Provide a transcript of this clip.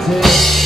I did.